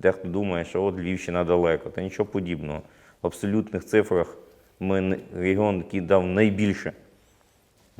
Дехто думає, що от Львівщина далеко, та нічого подібного. В абсолютних цифрах ми регіон, який дав найбільше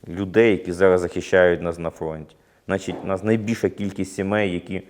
людей, які зараз захищають нас на фронті. Значить, у нас найбільша кількість сімей, які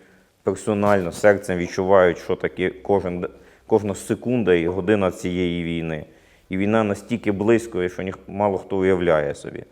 персонально серцем відчувають, що таке кожен, кожна секунда і година цієї війни. І війна настільки близько, що ніх, мало хто уявляє собі.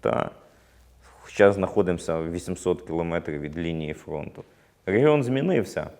Та, Хоча знаходимося 800 кілометрів від лінії фронту. Регіон змінився.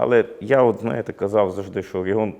Але я, от, знаєте, казав завжди, що регіон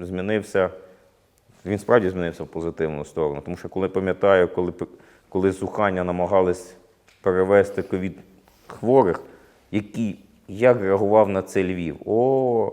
змінився він справді змінився в позитивну сторону. Тому що коли пам'ятаю, коли, коли з Уханя намагались перевезти ковід хворих, які, як реагував на це Львів. О,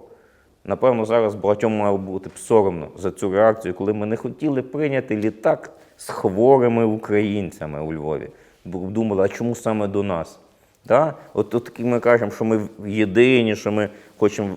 напевно, зараз багатьом має бути соромно за цю реакцію, коли ми не хотіли прийняти літак з хворими українцями у Львові. Думали, а чому саме до нас? Да? От, от ми кажемо, що ми єдині, що ми хочемо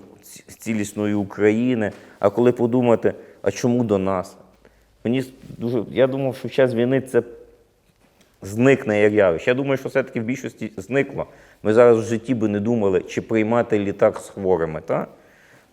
цілісної України. А коли подумати, а чому до нас? Мені дуже, я думав, що в час війни це зникне як явище. Я думаю, що все-таки в більшості зникло. Ми зараз в житті би не думали, чи приймати літак з хворими. Та?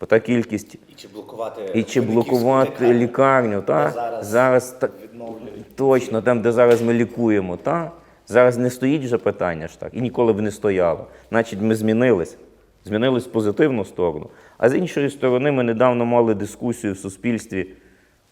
Бо та кількість І чи блокувати і чи блокувати лікарню, та? зараз зараз та, точно там, де зараз ми лікуємо, та? Зараз не стоїть вже питання ж так, і ніколи б не стояло. Значить, ми змінились, змінились в позитивну сторону. А з іншої сторони, ми недавно мали дискусію в суспільстві,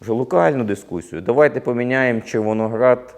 вже локальну дискусію. Давайте поміняємо Червоноград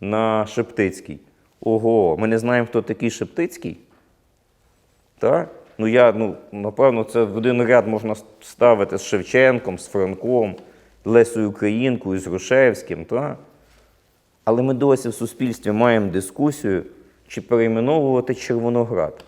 на Шептицький. Ого, ми не знаємо, хто такий Шептицький? Так? Ну, я, ну, напевно, це в один ряд можна ставити з Шевченком, з Франком, Лесою Українкою, з Грушевським. Так? Але ми досі в суспільстві маємо дискусію, чи перейменовувати Червоноград.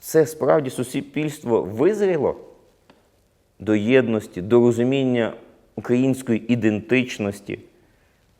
Це справді суспільство визріло до єдності, до розуміння української ідентичності.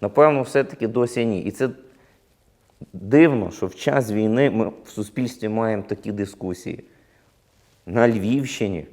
Напевно, все-таки досі ні. І це дивно, що в час війни ми в суспільстві маємо такі дискусії. На Львівщині.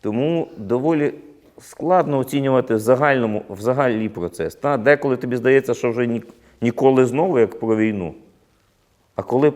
Тому доволі складно оцінювати в загальному, в загальний процес. Та? Деколи тобі здається, що вже ні, ніколи знову, як про війну. А коли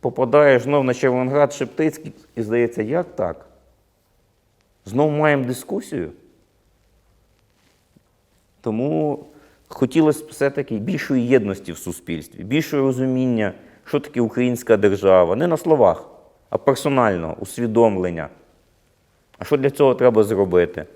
попадаєш знов на Червонград Шептицький, і здається, як так? Знов маємо дискусію. Тому хотілося б все-таки більшої єдності в суспільстві, більшого розуміння, що таке українська держава. Не на словах, а персонально, усвідомлення. А що для цього треба зробити?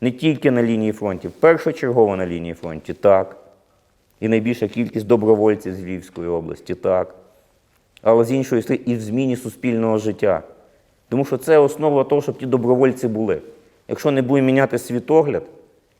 Не тільки на лінії фронту, першочергово на лінії фронту, так. І найбільша кількість добровольців з Львівської області, так. Але з іншої сторони, і в зміні суспільного життя. Тому що це основа того, щоб ті добровольці були. Якщо не будемо міняти світогляд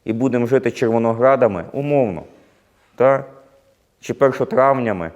і будемо жити червоноградами, умовно, та? чи першотравнями,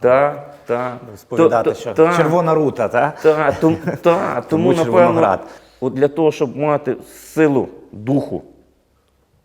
та, та, Розповідати, то- що та, червона рута, так? та, тому, та, тому, напевно, Червоноград. От для того, щоб мати силу духу,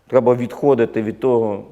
треба відходити від того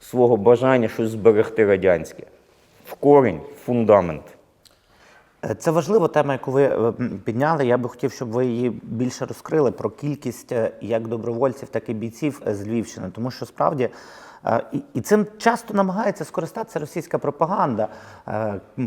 свого бажання щось зберегти радянське. В корінь, в фундамент. Е, Це важлива тема, яку ви е, підняли. Я би хотів, щоб ви її більше розкрили про кількість е, як добровольців, так і бійців з Львівщини. Тому що справді і, цим часто намагається скористатися російська пропаганда,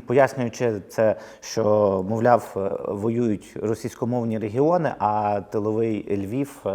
пояснюючи це, що, мовляв, воюють російськомовні регіони, а тиловий Львів.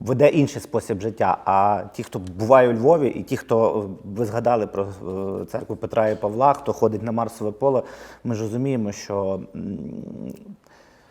Веде інший спосіб життя. А ті, хто буває у Львові, і ті, хто е, ви згадали про е, церкву Петра і Павла, хто ходить на Марсове поле, ми ж розуміємо, що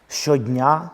щодня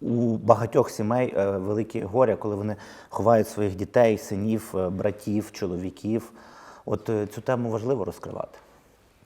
у багатьох сімей е, великі горя, коли вони ховають своїх дітей, синів, братів, чоловіків. От цю тему важливо розкривати.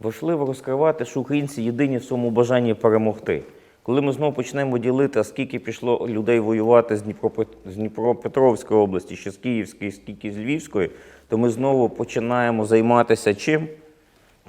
Важливо розкривати, що українці єдині в своєму бажанні перемогти. Коли ми знову почнемо ділити, а скільки пішло людей воювати з, Дніпропет... з Дніпропетровської області, ще з Київської, скільки з Львівської, то ми знову починаємо займатися чим?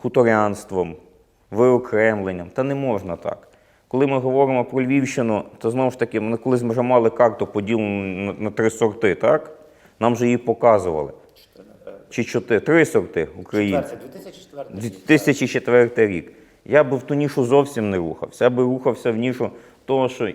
Хуторянством, виокремленням. Та не можна так. Коли ми говоримо про Львівщину, то знову ж таки, ми колись вже мали карту поділену на, три сорти, так? Нам же її показували. Чи чотири? Три сорти українців. 2004 2004 рік. Я би в ту нішу зовсім не рухався. Я би рухався в нішу того, що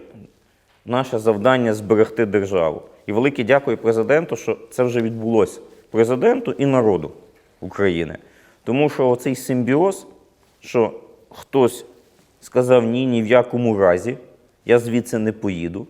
наше завдання зберегти державу. І велике дякую президенту, що це вже відбулося. Президенту і народу України. Тому що цей симбіоз, що хтось сказав ні, ні в якому разі, я звідси не поїду.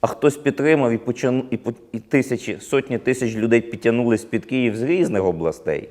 А хтось підтримав і, почан... і, і тисячі, сотні тисяч людей підтягнулись під Київ з різних областей,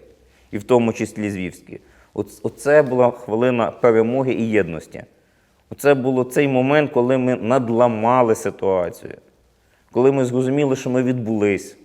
і в тому числі з Львівської. Оц- Оце була хвилина перемоги і єдності. Оце було цей момент, коли ми надламали ситуацію, коли ми зрозуміли, що ми відбулись.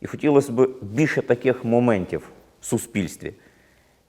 І хотілося б більше таких моментів в суспільстві.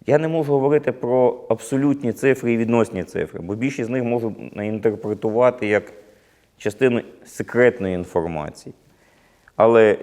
Я не можу говорити про абсолютні цифри і відносні цифри, бо більшість з них можу інтерпретувати як частину секретної інформації. Але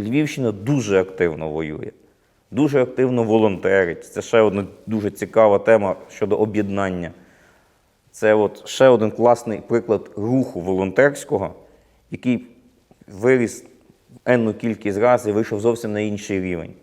Львівщина дуже активно воює, дуже активно волонтерить. Це ще одна дуже цікава тема щодо об'єднання. Це от ще один класний приклад руху волонтерського, який виріс енну кількість разів і вийшов зовсім на інший рівень.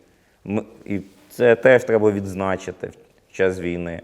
І це теж треба відзначити в час війни.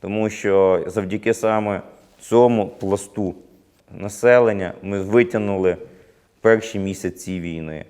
Тому що завдяки саме цьому пласту населення ми витягнули перші місяці війни.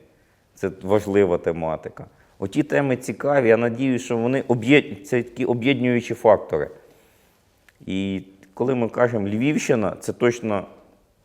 Це важлива тематика. Оті теми цікаві, я надіюся, що вони це такі об'єднуючі фактори. І коли ми кажемо Львівщина, це точно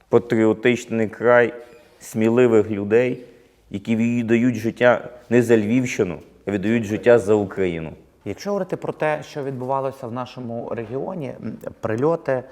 патріотичний край сміливих людей, які віддають життя не за Львівщину, а віддають життя за Україну. Якщо говорити про те, що відбувалося в нашому регіоні, прильоти.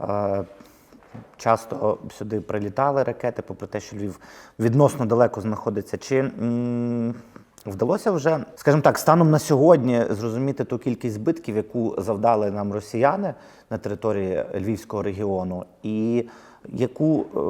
е, Часто сюди прилітали ракети, попри те, що Львів відносно далеко знаходиться. Чи вдалося вже, скажімо так, станом на сьогодні зрозуміти ту кількість збитків, яку завдали нам росіяни на території Львівського регіону, і яку, е,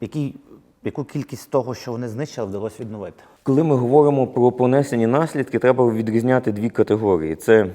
який, яку кількість того, що вони знищили, вдалося відновити? Коли ми говоримо про понесені наслідки, треба відрізняти дві категорії. Це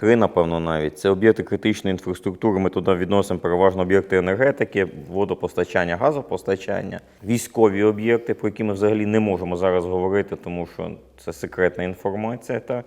три, напевно, навіть. Це об'єкти критичної інфраструктури. Ми туди відносимо переважно об'єкти енергетики, водопостачання, газопостачання, військові об'єкти, про які ми взагалі не можемо зараз говорити, тому що це секретна інформація. Та.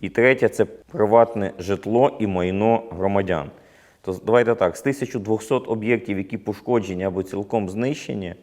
І третє це приватне житло і майно громадян. То давайте так, з 1200 об'єктів, які пошкоджені або цілком знищені,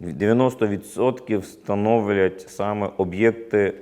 90% становлять саме об'єкти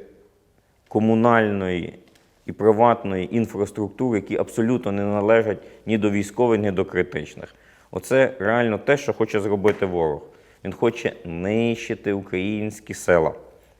комунальної і приватної інфраструктури, які абсолютно не належать ні до військових, ні до критичних. Оце реально те, що хоче зробити ворог. Він хоче нищити українські села,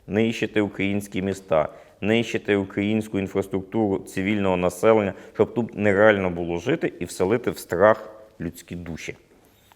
нищити українські міста, нищити українську інфраструктуру цивільного населення, щоб тут нереально було жити і вселити в страх людські душі.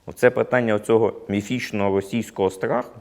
Оце питання цього міфічного російського страху.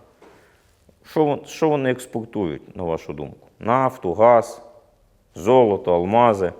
Що, що вони експортують, на вашу думку? Нафту, газ, золото, алмази,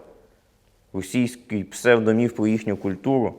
російський псевдоміф про їхню культуру.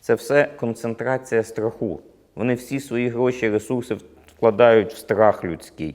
Це все концентрація страху. Вони всі свої гроші, ресурси вкладають в страх людський.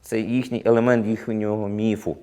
Це їхній елемент їхнього міфу,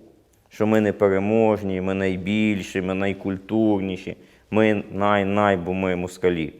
що ми непереможні, ми найбільші, ми найкультурніші, ми най-най, бо ми москалі.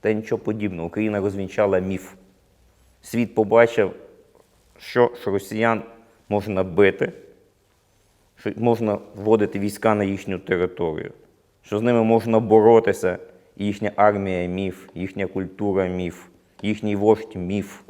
Та нічого подібного. Україна розвінчала міф. Світ побачив, що, що росіян можна бити, можна вводити війська на їхню територію, що з ними можна боротися, їхня армія міф, їхня культура міф, їхній вождь міф,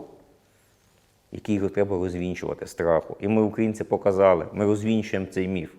який треба розвінчувати страху. І ми, українці, показали, ми розвінчуємо цей міф,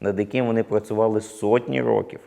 над яким вони працювали сотні років.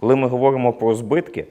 Коли ми говоримо про збитки,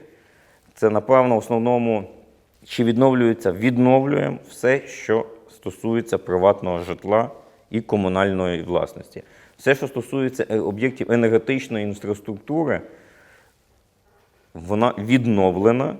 це, напевно, в основному чи відновлюється, відновлюємо все, що стосується приватного житла і комунальної власності. Все, що стосується е, об'єктів енергетичної інфраструктури, вона відновлена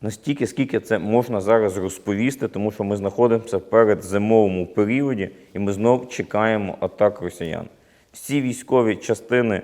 настільки, скільки це можна зараз розповісти, тому що ми знаходимося перед зимовому періоді і ми знов чекаємо атак росіян. Всі військові частини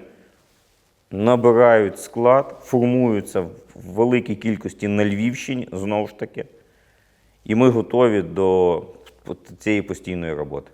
набирають склад, формуються в великій кількості на Львівщині, знову ж таки, і ми готові до цієї постійної роботи.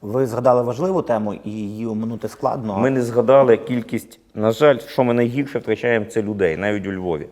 Ви згадали важливу тему і її оминути складно. Ми не згадали кількість, на жаль, що ми найгірше втрачаємо, це людей, навіть у Львові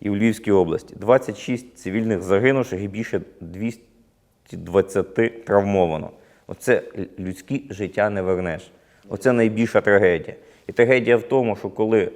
і у Львівській області. 26 цивільних загинувших і більше 220 травмовано. Оце людські життя не вернеш. Оце найбільша трагедія. І трагедія в тому, що коли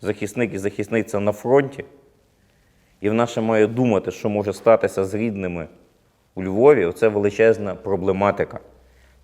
захисник і захисниця на фронті, і вона ще має думати, що може статися з рідними у Львові, оце величезна проблематика.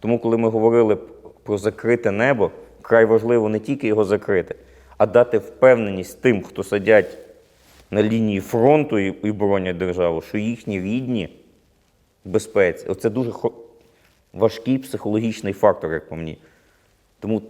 Тому, коли ми говорили про закрите небо, край важливо не тільки його закрити, а дати впевненість тим, хто сидять на лінії фронту і, боронять державу, що їхні рідні в безпеці. Оце дуже важкий психологічний фактор, як по мені. Тому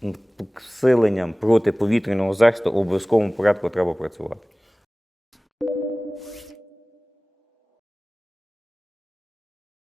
над посиленням протиповітряного захисту обов'язковому порядку треба працювати.